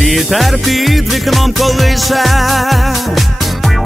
Вітер під вікном колише,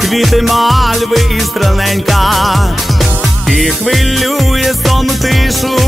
квіти мальви і страненька, і хвилює сон тишу,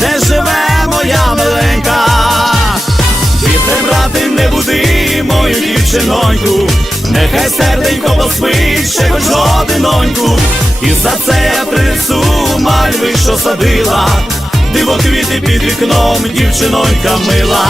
де живе моя миленька, Вітер, брати, не буди мою дівчиноньку, нехай серденько поспить ще хоч годиноньку, і за це я принесу мальви, що садила, диво квіти під вікном, дівчинонька мила.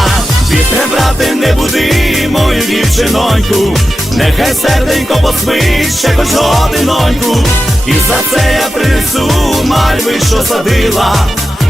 Вітре, брати, не буди мою дівчиноньку, нехай серденько поспить ще хоч годиноньку, і за це я принесу мальви, що садила,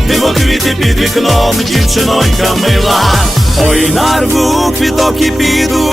диво квіти під вікном, дівчинонька мила. Ой, нарву квіток і піду,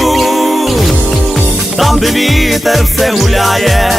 там, де вітер все гуляє,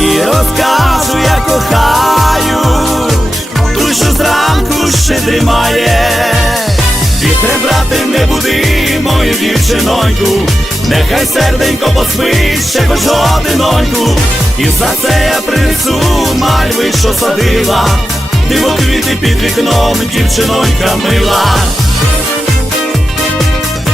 і розкажу, я кохаю, ту, що зранку ще дрімає. Вітре, брати, не буди мою дівчиноньку, нехай серденько поспить ще хоч годиноньку, і за це я принесу мальви, що садила, диво квіти під вікном, дівчинонька мила.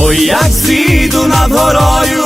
Ой, як зійду над горою,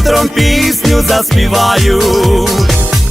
вітром пісню заспіваю,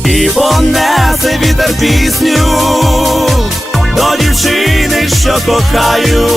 і понесе вітер пісню до дівчини, що кохаю.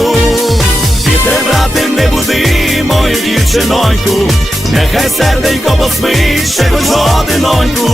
Вітре, брати, не буди мою дівчиноньку, нехай серденько поспить ще хоч годиноньку,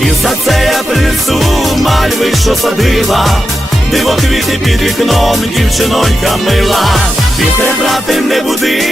і за це я принесу мальви, що садила, диво квіти під вікном, дівчинонька мила. Вітре, брати, не буди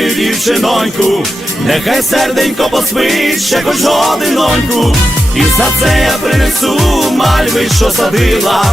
мою дівчиноньку, нехай серденько поспить ще хоч годиноньку, і за це я принесу мальви, що садила,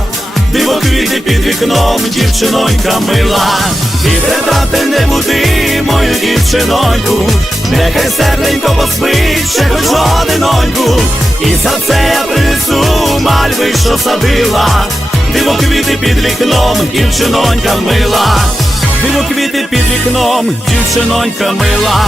диво квіти під вікном, дівчинонька мила. Вітре, брати, не буди мою дівчиноньку, нехай серденько поспить ще хоч годиноньку, і за це я принесу мальви, що садила, диво квіти під вікном, дівчинонька мила. Дивоквіти під вікном, дівчинонька мила.